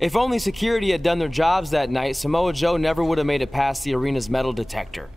If only security had done their jobs that night, Samoa Joe never would have made it past the arena's metal detector.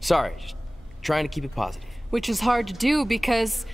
Sorry, just trying to keep it positive. Which is hard to do because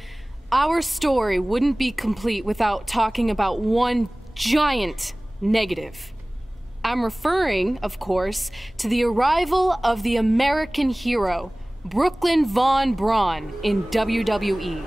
our story wouldn't be complete without talking about one giant negative. I'm referring, of course, to the arrival of the American hero, Brooklyn Von Braun, in WWE.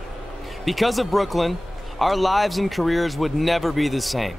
Because of Brooklyn, our lives and careers would never be the same.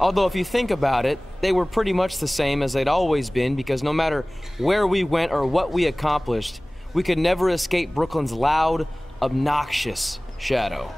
Although, if you think about it, they were pretty much the same as they'd always been because no matter where we went or what we accomplished, we could never escape Brooklyn's loud, obnoxious shadow.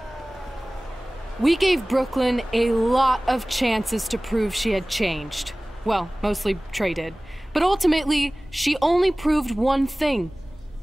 We gave Brooklyn a lot of chances to prove she had changed. Well, mostly traded. But ultimately, she only proved one thing.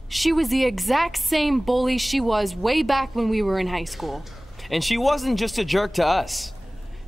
She was the exact same bully she was way back when we were in high school. And she wasn't just a jerk to us.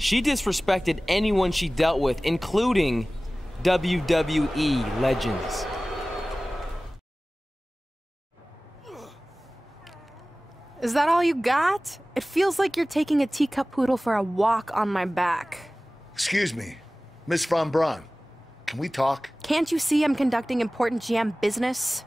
She disrespected anyone she dealt with, including WWE legends. Is that all you got? It feels like you're taking a teacup poodle for a walk on my back. Excuse me, Miss Von Braun. Can we talk? Can't you see I'm conducting important GM business?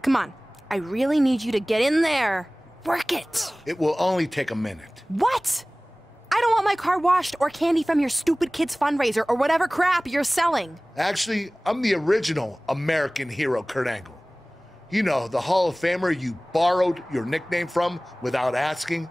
Come on, I really need you to get in there. Work it. It will only take a minute. What? I don't want my car washed or candy from your stupid kids fundraiser or whatever crap you're selling. Actually, I'm the original American hero, Kurt Angle. You know, the Hall of Famer you borrowed your nickname from without asking.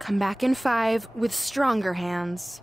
Come back in five with stronger hands.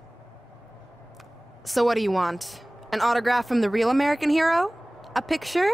So what do you want? An autograph from the real American hero? A picture?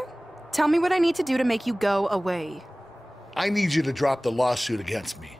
Tell me what I need to do to make you go away. I need you to drop the lawsuit against me.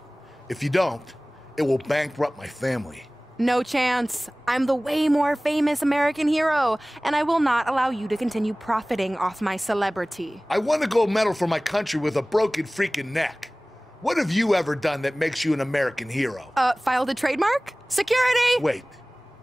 If you don't, it will bankrupt my family. No chance. I'm the way more famous American hero, and I will not allow you to continue profiting off my celebrity. I won a gold medal for my country with a broken freaking neck. What have you ever done that makes you an American hero? Uh, filed a trademark? Security! Wait,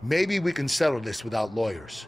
maybe we can settle this without lawyers.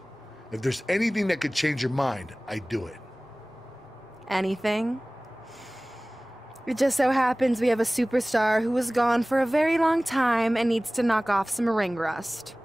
If there's anything that could change your mind, I'd do it. Anything? It just so happens we have a superstar who was gone for a very long time and needs to knock off some ring rust.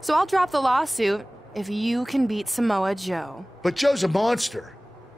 So I'll drop the lawsuit if you can beat Samoa Joe. But Joe's a monster.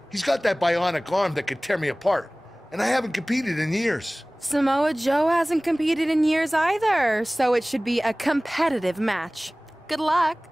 He's got that bionic arm that could tear me apart, and I haven't competed in years. Samoa Joe hasn't competed in years either, so it should be a competitive match. Good luck.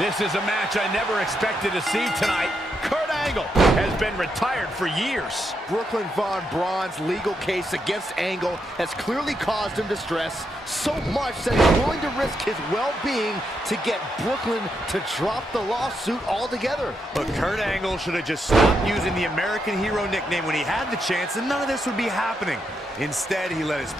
This is a match I never expected to see tonight. Kurt Angle has been retired for years. Brooklyn Von Braun's legal case against Angle has clearly caused him distress, so much that he's willing to risk his well-being to get Brooklyn to drop the lawsuit altogether. But Kurt Angle should have just stopped using the American Hero nickname when he had the chance, and none of this would be happening. Instead, he let his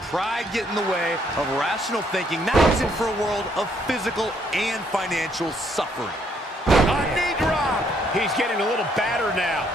pride get in the way of rational thinking. Now he's in for a world of physical and financial suffering. A knee drop! He's getting a little battered now.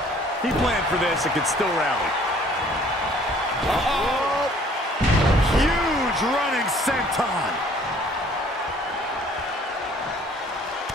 He planned for this and can still rally. Uh-oh! Huge running senton.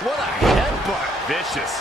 What a headbutt. Vicious.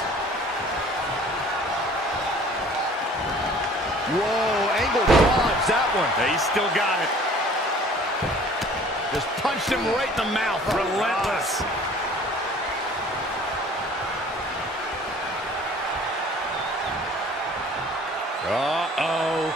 Whoa, Angle dodged that one. Yeah, he's still got it. Just punched him right in the mouth. Oh, Relentless. Uh-oh.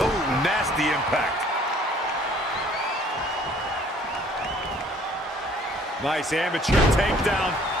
Oh, nasty impact. Nice amateur takedown.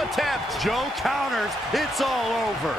Attempt. Joe counters. It's all over.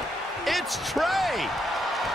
It's Tre.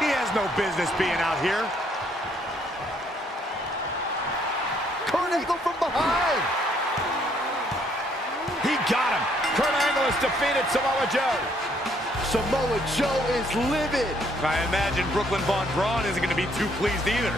He has no business being out here. Kurt Angle from behind. He got him. Kurt Angle has defeated Samoa Joe. Samoa Joe is livid. I imagine Brooklyn Von Braun isn't going to be too pleased either.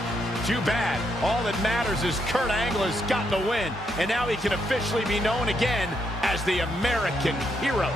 Too bad. All that matters is Kurt Angle has gotten the win, and now he can officially be known again as the American Hero.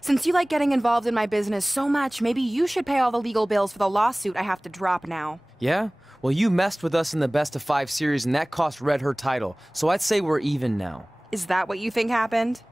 Since you like getting involved in my business so much, maybe you should pay all the legal bills for the lawsuit I have to drop now. Yeah? Well, you messed with us in the best of five series, and that cost Red her title. So I'd say we're even now. Is that what you think happened?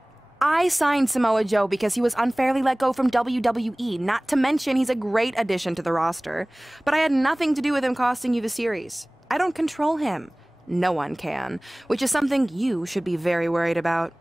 I signed Samoa Joe because he was unfairly let go from WWE, not to mention he's a great addition to the roster. But I had nothing to do with him costing you the series. I don't control him. No one can, which is something you should be very worried about.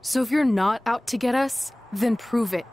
So if you're not out to get us, then prove it.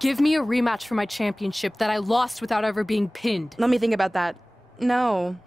Give me a rematch for my championship that I lost without ever being pinned. Let me think about that. No.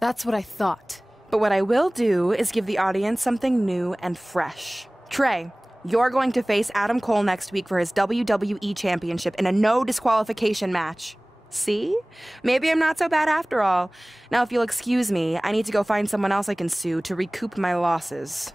That's what I thought. But what I will do is give the audience something new and fresh. Tre, you're going to face Adam Cole next week for his WWE Championship in a no disqualification match. See? Maybe I'm not so bad after all. Now, if you'll excuse me, I need to go find someone else I can sue to recoup my losses.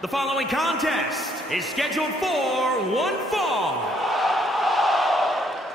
The following contest is scheduled for one fall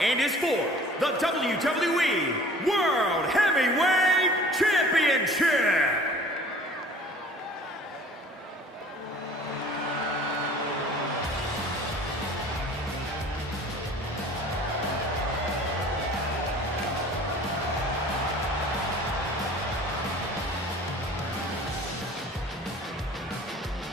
and is for the WWE World Heavyweight Championship.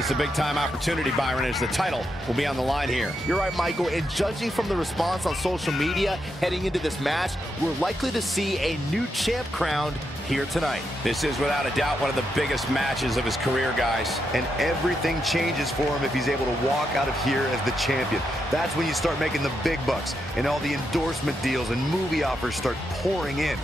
This is a big time opportunity, Byron, as the title will be on the line here. You're right, Michael. And judging from the response on social media heading into this match, we're likely to see a new champ crowned here tonight. This is without a doubt one of the biggest matches of his career, guys. And everything changes for him if he's able to walk out of here as the champion. That's when you start making the big bucks and all the endorsement deals and movie offers start pouring in.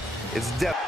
It's definitely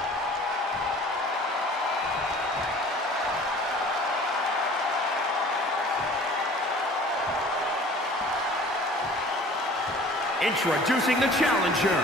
Introducing the challenger,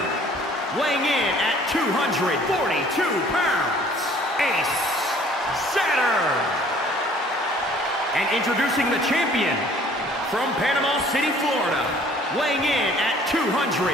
weighing in at 242 pounds, Ace Saturn. And introducing the champion, from Panama City, Florida, weighing in at 210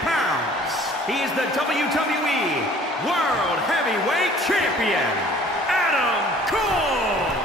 pounds, he is the WWE World Heavyweight Champion, Adam Cole.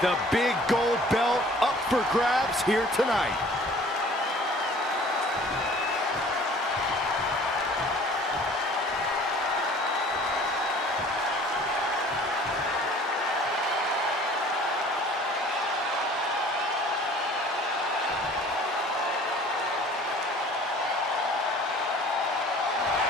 The big gold belt up for grabs here tonight.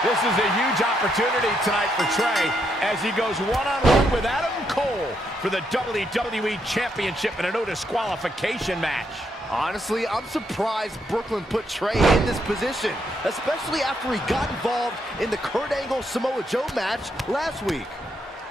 This is a huge opportunity tonight for Tre as he goes one-on-one with Adam Cole for the WWE Championship in a no disqualification match. Honestly, I'm surprised Brooklyn put Tre in this position, especially after he got involved in the Kurt Angle Samoa Joe match last week.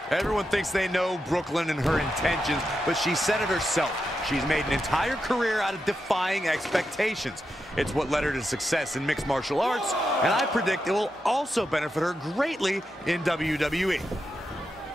Everyone thinks they know Brooklyn and her intentions, but she said it herself. She's made an entire career out of defying expectations. It's what led her to success in mixed martial arts, and I predict it will also benefit her greatly in WWE.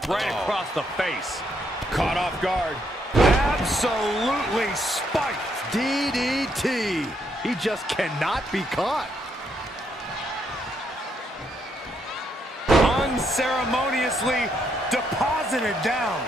Right oh. across the face. Caught off guard. Absolutely spiked. DDT. He just cannot be caught. Unceremoniously deposited down.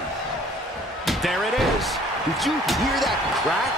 There it is. Did you hear that crack?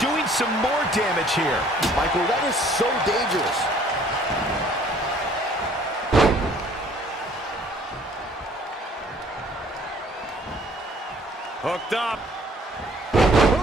Doing some more damage here. Michael, that is so dangerous. Hooked up.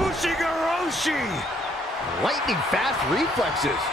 Ushigoroshi. Lightning fast reflexes.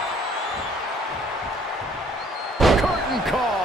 Curtain call.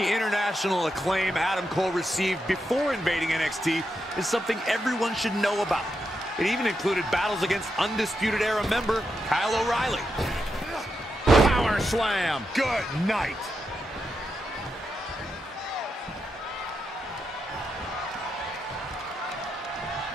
The international acclaim Adam Cole received before invading NXT is something everyone should know about. It even included battles against Undisputed Era member Kyle O'Reilly. Power slam. Good night.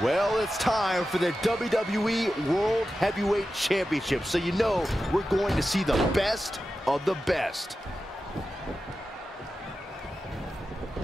Well, it's time for the WWE World Heavyweight Championship, so you know we're going to see the best of the best.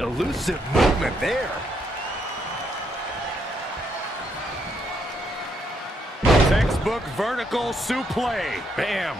Elusive movement there. Textbook vertical suplex. Bam.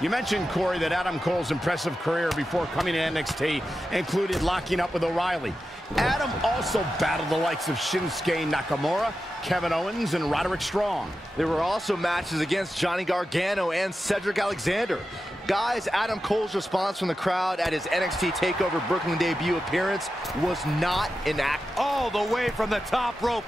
You mentioned, Corey, that Adam Cole's impressive career before coming to NXT included locking up with O'Reilly. Adam also battled the likes of Shinsuke Nakamura, Kevin Owens, and Roderick Strong. There were also matches against Johnny Gargano and Cedric Alexander. Guys, Adam Cole's response from the crowd at his NXT TakeOver Brooklyn debut appearance was not an act. All the way from the top rope.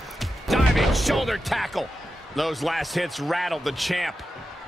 Diving shoulder tackle. Those last hits rattled the champ.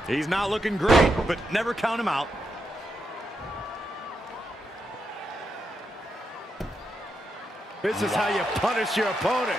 He's not looking great, but never count him out. This is how you punish your opponent.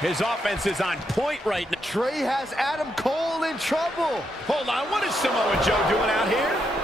His offense is on point right now. Tre has Adam Cole in trouble. Hold on, what is Samoa Joe doing out here?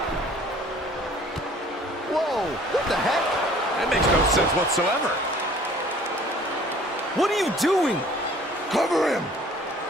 Whoa, what the heck? That makes no sense whatsoever. What are you doing? Cover him.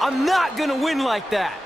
I'm not gonna win like that.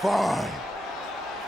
Fine.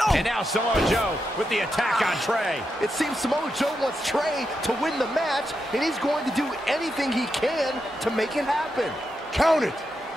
Oh. And now Samoa Joe with the attack on Tre. It seems Samoa Joe wants Tre to win the match, and he's going to do anything he can to make it happen. Count it,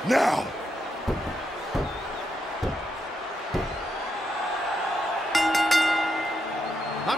now.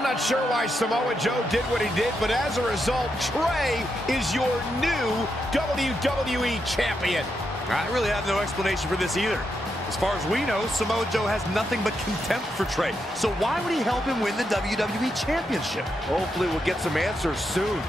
I'm not sure why Samoa Joe did what he did, but as a result, Tre is your new WWE Champion. I really have no explanation for this either. As far as we know, Samoa Joe has nothing but contempt for Tre. So why would he help him win the WWE Championship? Hopefully we'll get some answers soon.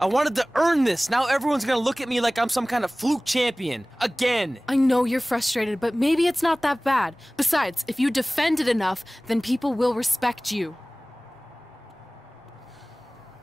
I wanted to earn this. Now everyone's gonna look at me like I'm some kind of fluke champion. Again. I know you're frustrated, but maybe it's not that bad. Besides, if you defend it enough, then people will respect you.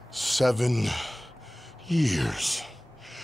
Seven years.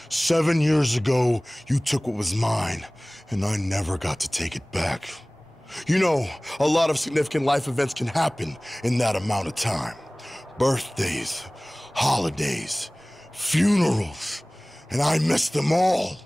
Seven years ago, you took what was mine, and I never got to take it back. You know, a lot of significant life events can happen in that amount of time. Birthdays, holidays, funerals, and I missed them all.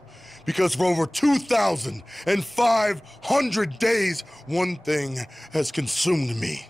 Because for over 2,500 days, one thing has consumed me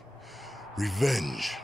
revenge.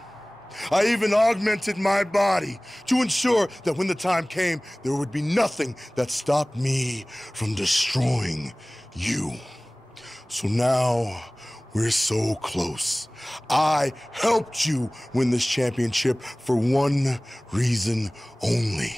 I even augmented my body to ensure that when the time came, there would be nothing that stopped me from destroying you. So now we're so close. I helped you win this championship for one reason only.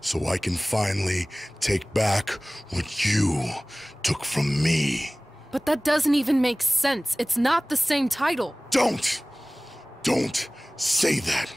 So I can finally take back what you took from me. But that doesn't even make sense. It's not the same title. Don't! Don't say that.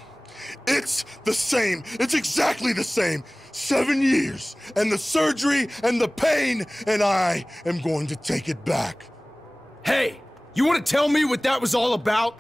It's the same. It's exactly the same. Seven years, and the surgery, and the pain, and I am going to take it back. Hey, You want to tell me what that was all about?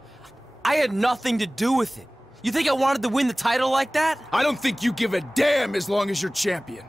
I had nothing to do with it. You think I wanted to win the title like that? I don't think you give a damn as long as you're champion.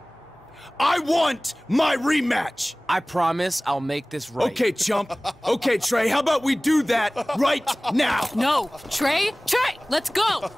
I want my rematch! I promise I'll make this right. Okay, chump. Okay, Tre, how about we do that right now? No, Tre, Tre, let's go!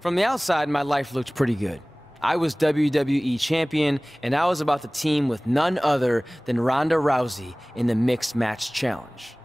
From the outside, my life looked pretty good. I was WWE Champion, and I was about to team with none other than Ronda Rousey in the Mixed Match Challenge.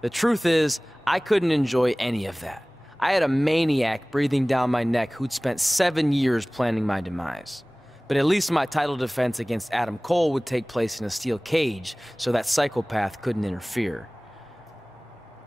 The truth is, I couldn't enjoy any of that. I had a maniac breathing down my neck who'd spent seven years planning my demise. But at least my title defense against Adam Cole would take place in a steel cage, so that psychopath couldn't interfere.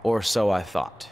Or so I thought.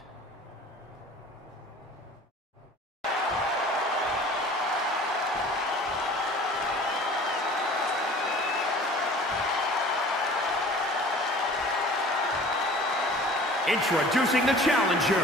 Introducing the challenger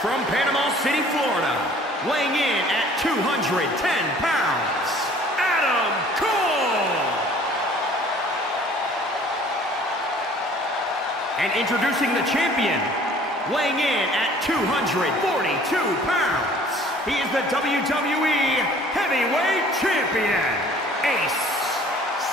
from Panama City, Florida, weighing in at 210 pounds, Adam Cole. And introducing the champion, weighing in at 242 pounds, he is the WWE Heavyweight Champion, Ace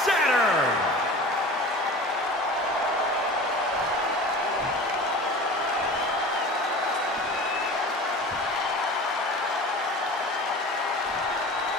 Saturn.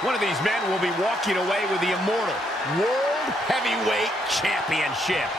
One of these men will be walking away with the immortal World Heavyweight Championship.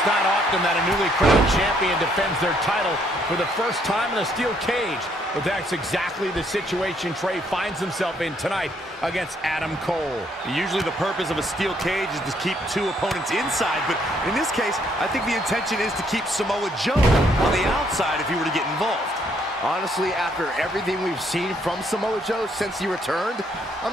It's not often that a newly crowned champion defends their title for the first time in a steel cage. But that's exactly the situation Tre finds himself in tonight against Adam Cole. Usually the purpose of a steel cage is to keep two opponents inside, but in this case, I think the intention is to keep Samoa Joe on the outside if he were to get involved. Honestly, after everything we've seen from Samoa Joe since he returned, I'm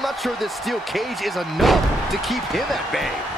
not sure this steel cage is enough to keep him at bay.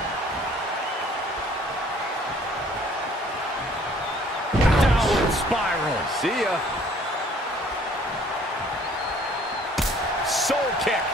Spiral. See ya. Sole kick.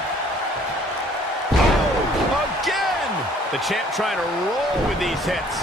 Oh, again! The champ trying to roll with these hits.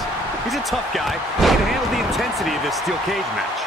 He's a tough guy. He can handle the intensity of this steel cage match.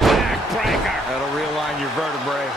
Backbreaker. That'll realign your vertebrae.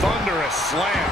Thunderous slam.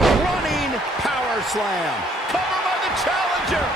Running power slam. Cover by the challenger.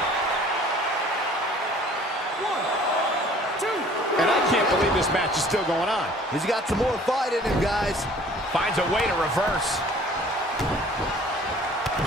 And I can't believe this match is still going on. He's got some more fight in him, guys. Finds a way to reverse.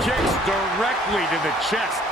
Kicks directly to the chest.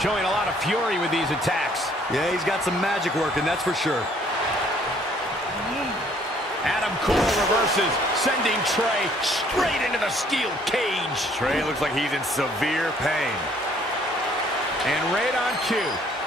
Showing a lot of fury with these attacks. Yeah, he's got some magic working, that's for sure. Adam Sending Tre straight into the steel cage. Tre looks like he's in severe pain. And right on cue,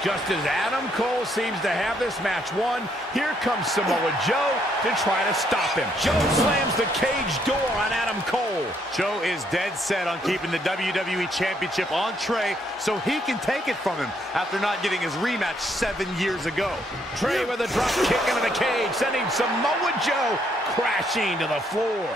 just as Adam Cole seems to have this match won, here comes Samoa Joe to try to stop him. Joe slams the cage door on Adam Cole. Joe is dead set on keeping the WWE Championship on Tre so he can take it from him after not getting his rematch seven years ago. Tre with a drop kick into the cage, sending Samoa Joe crashing to the floor.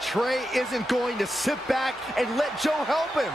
Tre isn't going to sit back and let Joe help him.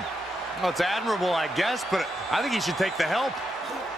Well, it's admirable, I guess, but I think he should take the help.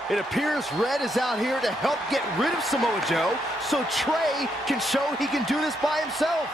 It appears Red is out here to help get rid of Samoa Joe so Tre can show he can do this by himself.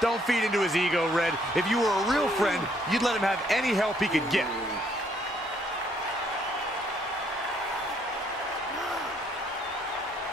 Don't feed into his ego, Red. If you were a real friend, you'd let him have any help he could get.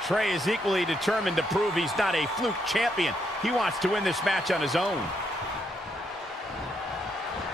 Tre is equally determined to prove he's not a fluke champion. He wants to win this match on his own.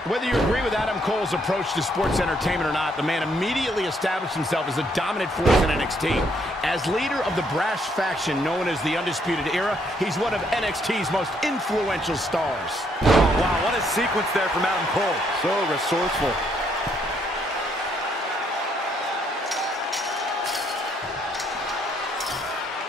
Whether you agree with Adam Cole's approach to sports entertainment or not, the man immediately established himself as a dominant force in NXT. As leader of the brash faction known as the Undisputed Era, he's one of NXT's most influential stars. Oh, wow, what a sequence there from Adam Cole. So resourceful.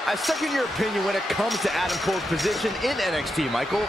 I second your opinion when it comes to Adam Cole's position in NXT, Michael.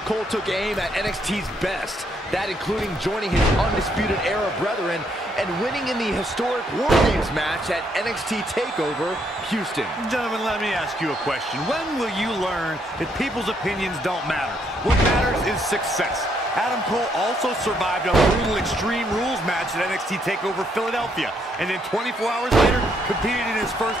Cole took aim at NXT's best, that including joining his Undisputed Era brethren and winning in the historic War Games match at NXT TakeOver Houston. Gentlemen, let me ask you a question. When will you learn that people's opinions don't matter? What matters is success. Adam Cole also survived a brutal Extreme Rules match at NXT TakeOver Philadelphia, and then 24 hours later, competed in his first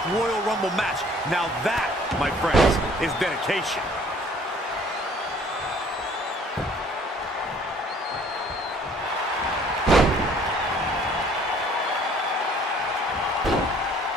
Royal Rumble match. Now that, my friends, is dedication.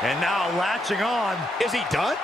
And now latching on. Is he done?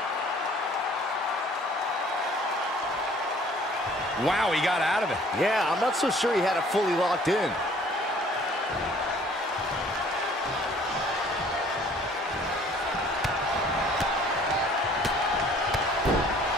Wow, he got out of it. Yeah, I'm not so sure he had it fully locked in.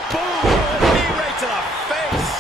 Boom! Knee right to the face.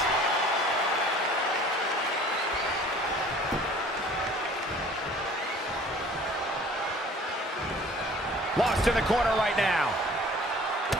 Lost in the corner right now.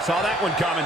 Saw that one coming.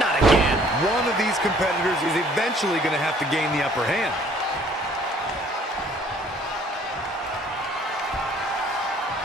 Not again. One of these competitors is eventually going to have to gain the upper hand.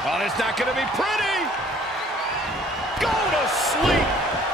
Oh, it's not going to be pretty. Go to sleep.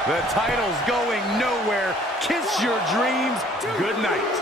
The title's going nowhere. Kiss your dreams. Good night.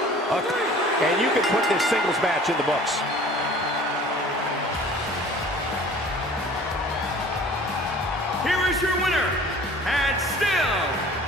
And you can put this singles match in the books.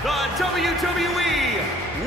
The WWE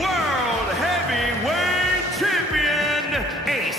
World Heavyweight Champion, Ace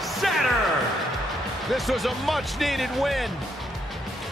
Saturn. This was a much-needed win.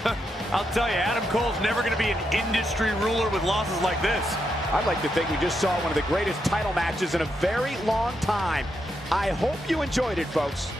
I'll tell you, Adam Cole's never going to be an industry ruler with losses like this. I'd like to think we just saw one of the greatest title matches in a very long time. I hope you enjoyed it, folks.